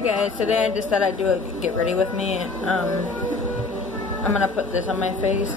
Hey guys, today I just thought I'd do a get ready with me. Um, I'm gonna put this on my face.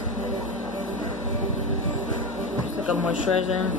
Just like a moisturizer.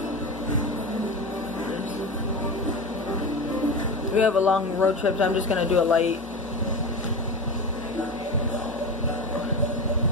We have a long road trip, so I'm just gonna do a light.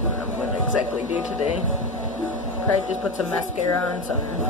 What I'm gonna exactly do today. Probably just put some mascara on, something.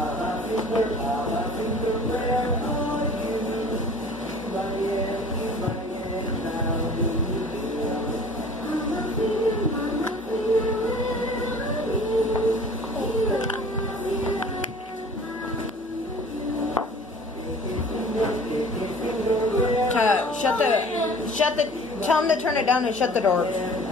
Shut the, shut the, tell him to turn it down and shut the door.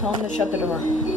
Tell him to shut the door.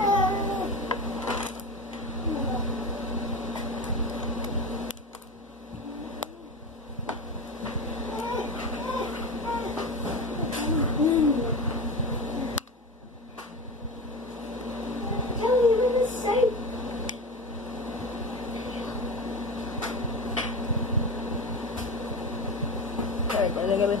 Alright, guys,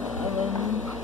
I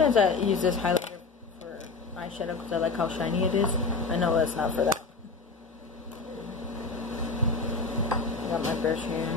Sometimes I use this highlighter for eyeshadow because I like how shiny it is. I know it's not for that. I got my brush here.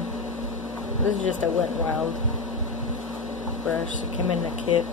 This is just a Wet Wild brush. It came in a kit.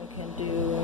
I can do.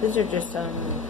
These are just um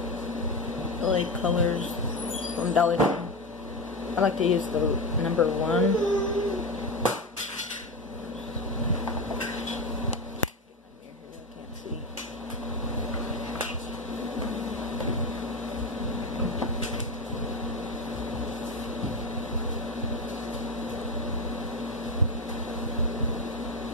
LA colors from Dollar Tree. I like to use the number one. Can't see.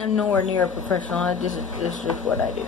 I'm nowhere near a professional. I just this is just what I do.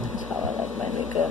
That's how I like my makeup.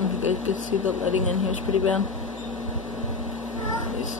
You guys can see the lighting in here is pretty bad. Please.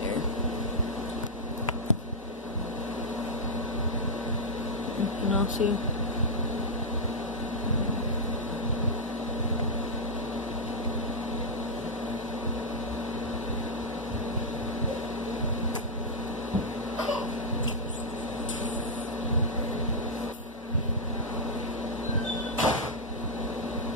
There. And I'll see.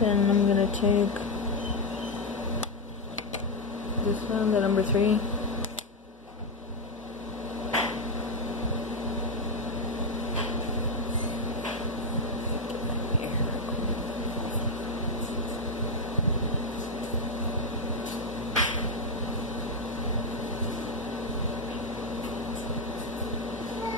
Then I'm gonna take this one, the number three.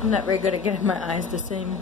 I'm not very good at getting my eyes the same.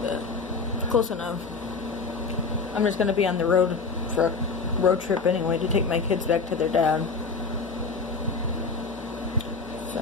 But close enough. I'm just gonna be on the road for a road trip anyway to take my kids back to their dad. So.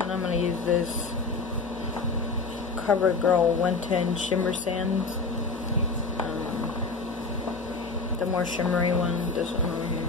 And I'm gonna use this CoverGirl 110 Shimmer Sands um, the more shimmery one, this one over here.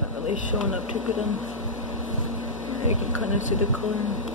Not really showing up too good on. You can kind of see the color.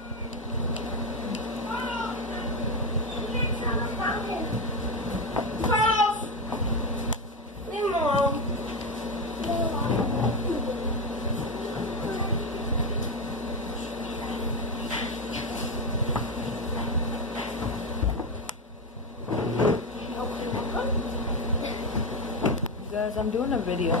Guys, I'm doing a video.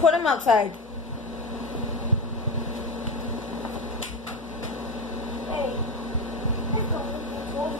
Put him outside.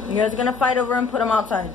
You guys are gonna fight over him, put him outside.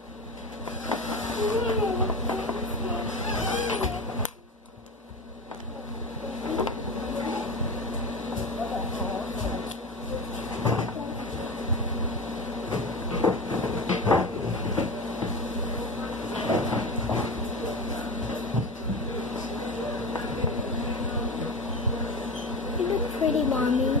Pretty, mommy.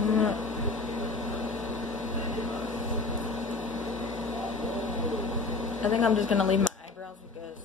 Mm. I think I'm just gonna leave my eyebrows because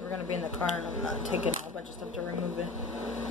we're gonna be in the car and I'm not taking a whole bunch of stuff to remove it.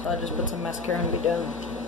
So I'll just put some mascara and be done.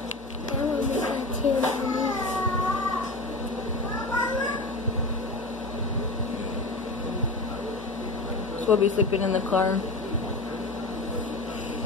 So we'll be sleeping in the car.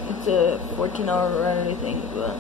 It's a 14 hour ride, I think, but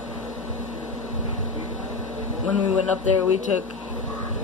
when we went up there, we took,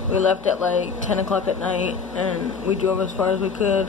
we left at like 10 o'clock at night and we drove as far as we could.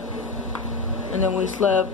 And then we slept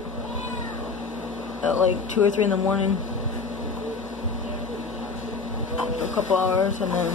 at like 2 or 3 in the morning for couple hours and then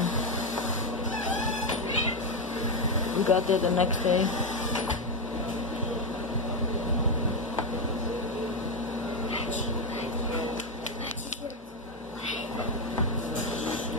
we got there the next day.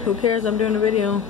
Who cares? I'm doing a video.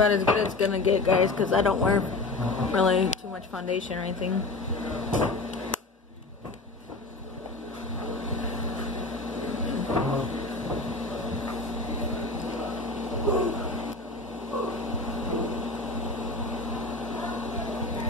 About as good as it's gonna get, guys, because I don't wear really too much foundation or anything.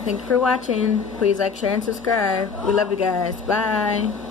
Thank you for watching. Please like, share, and subscribe. We love you guys. Bye.